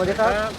วัสดีครับ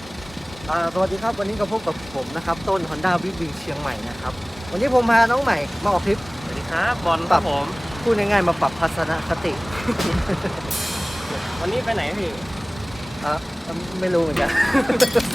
อ่าสวัสดีครับ วันนี้ก็พบกับผมนะครับ ต้น Honda w i v เชียงใหม่นะครับ วันนี้ผมพาน้องใหม่มาออกทริป สวัสดีครับบอลครับผม พูดง่ายๆมาปรับทัศนคติ วันนี้ไปไหนพี่ อะไม่รู้เหมือนกัน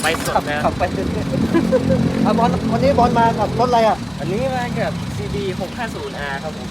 ไปสขัดบนะขับไปเรื่อยๆอะบอลวันนี้บอลมากับรถอะไรอะ อันนี้มากับ CB 650R ครับผม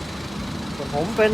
ส่วนผมเป็น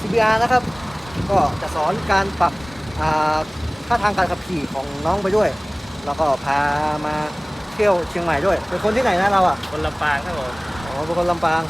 CBR นะครับ ก็จะสอนการปรับอ่า ท่าทางการขับขี่ของน้องไปด้วย แล้วก็พามาเที่ยวเชียงใหม่ด้วยเป็นคนที่ไหนนะเราอะคนลำปางครับผมอ๋อเป็นคนลำปาง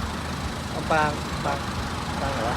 ลำปางลำปางลำปางเหรอวะ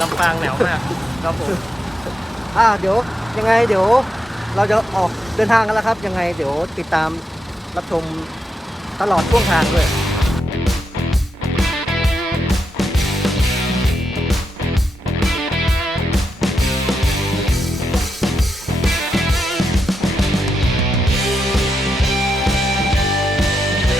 ลำปางหนาวมากครับผมอ่าเดี๋ยวยังไงเดี๋ยว เราจะออกเดินทางกันแล้วครับ ยังไงเดี๋ยวติดตามรับชมตลอดช่วงทางด้วย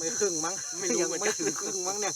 ไม่ครึ่งมั้งไม่รู้ยังเหมือนกันไม่ถึงครึ่งมั้งเนี่ย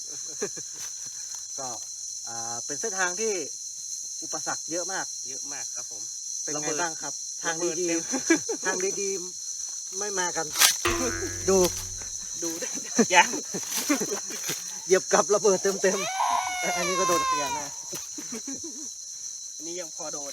ก็อ่าเป็นเส้นทางที่อุปสรรคเยอะมาก เยอะมากครับผม เป็นระไงเบิดบ้างครับ ทางระเบิดดีเต็ม ๆทางดีๆไม่มากัน ดูดูได้ยางเหยียบกับระเบิดเต็มๆเอ้ยอันนี้ก็โดนขยานนะอันนี้ยังพอโดน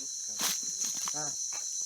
อะ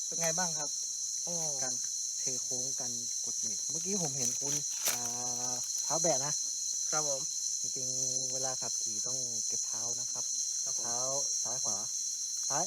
เป็นไงบ้างครับ การ เทโค้งการกดเบรกเมื่อกี้ผมเห็นคุณอ่าเท้าแบะนะ ครับผมจริงๆเวลาขับขี่ต้องเก็บเท้านะครับ ครับผมเท้าซ้ายขวา ซ้าย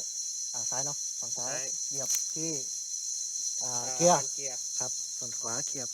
อ่าซ้ายเนาะฝั่งซ้ายซ้าย เหยียบที่อ่าอ่าเกียร์เกียร์ครับ ส่วนขวาเกียบ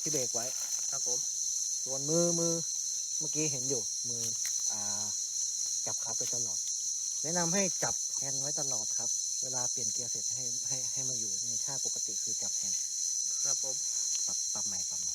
ที่เบรกไว้ ครับผมส่วนมือมือเมื่อกี้เห็นอยู่มืออ่าจับขาไปตลอด แนะนำให้จับแฮนด์ไว้ตลอดครับ เวลาเปลี่ยนเกียร์เสร็จให้ให้ให้มาอยู่ในท่าปกติคือจับแฮนด์ครับผมปรับปรับใหม่ปรับใหม่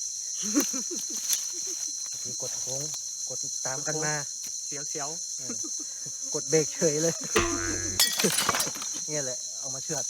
เมื่อกี้กดโค้งกดตามกันมา เสียวเสียวเออกดเบรกเฉยเลย เนี่ยแหละ เอามาเชือด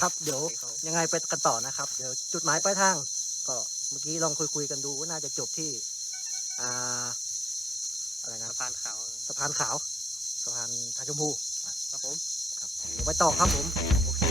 ครับเดี๋ยวยังไงไปกันต่อนะครับ เดี๋ยวจุดหมายปลายทาง ก็เมื่อกี้ลองคุยคุยๆกันดูว่าน่าจะจบที่ อ่า อะไรนะสะพานขาวสะพานขาวสะพานทาชมพูอะครับผมครับ เดี๋ยวไปต่อครับผมโอเค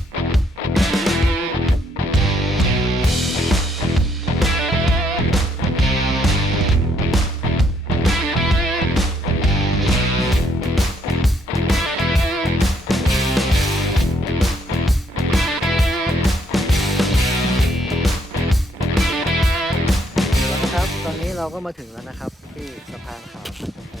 ก็มาถึงแล้วนะครับ ที่สะพานขาวสันตะพู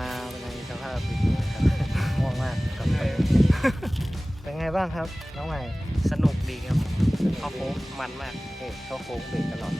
มาในสภาพปิดเลยครับง่วงมากกับเป็นไงบ้างครับ น้องใหม่สนุกดีครับเข้าโค้งมันมากเอ๊ะเข้าโค้งเบรกตลอด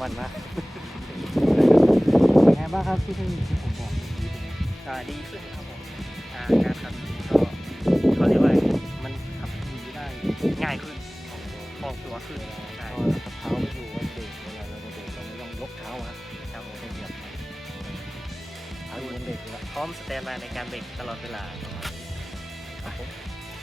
วันมากเป็นไงบ้างครับที่ที่ที่ผมบอกอ่าดีขึ้นครับผมอ่าการขับขี่ก็เขาเรียกว่าไงมันขับขี่ได้ง่ายขึ้นคล่องตัวขึ้นใช่ มสแตนบายในการเบรกตลอดเวลาครับผม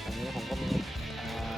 อันนี้ผมก็มีอ่า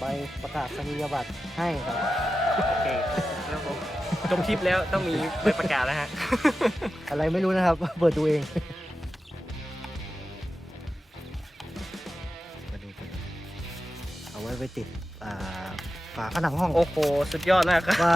ใบประกาศนียบัตรให้ครับโอเคแล้วผมจบคลิปแล้วต้องมีใบประกาศแล้วฮะ อะไรไม่รู้นะครับ เปิดดูเอง มาดูกันเอาไว้ไปติดอ่าฝาผนังห้อง โอ้โห สุดยอดมากครับ ว่า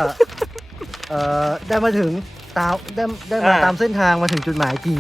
เอ่อได้มาถึงตามได้ได้มาอ่า ตามเส้นทางมาถึงจุดหมายจริง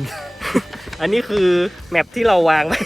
อันนี้คือแมปที่เราวางไว้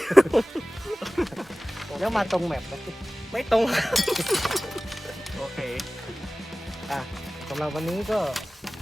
แล้วมาตรงแมปนะไม่ตรง โอเค สำหรับวันนี้ก็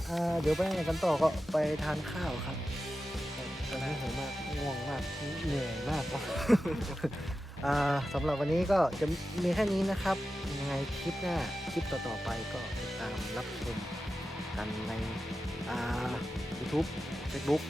อ่าเดี๋ยวไปไหนกันต่อก็ไปทานข้าวครับตอนนี้หิวมากง่วงมากเหนื่อยมากครับ อ่าสำหรับวันนี้ก็จะมีแค่นี้นะครับยังไงคลิปหน้าคลิปต่อๆไปก็ติดตามรับชมกันในอ่า YouTube Facebook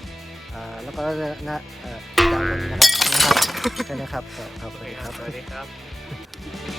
แล้วก็จะนอ่อางวันนะครับนะครับใช่ไหมครับครับสวัสดีครับ สวัสดีครับ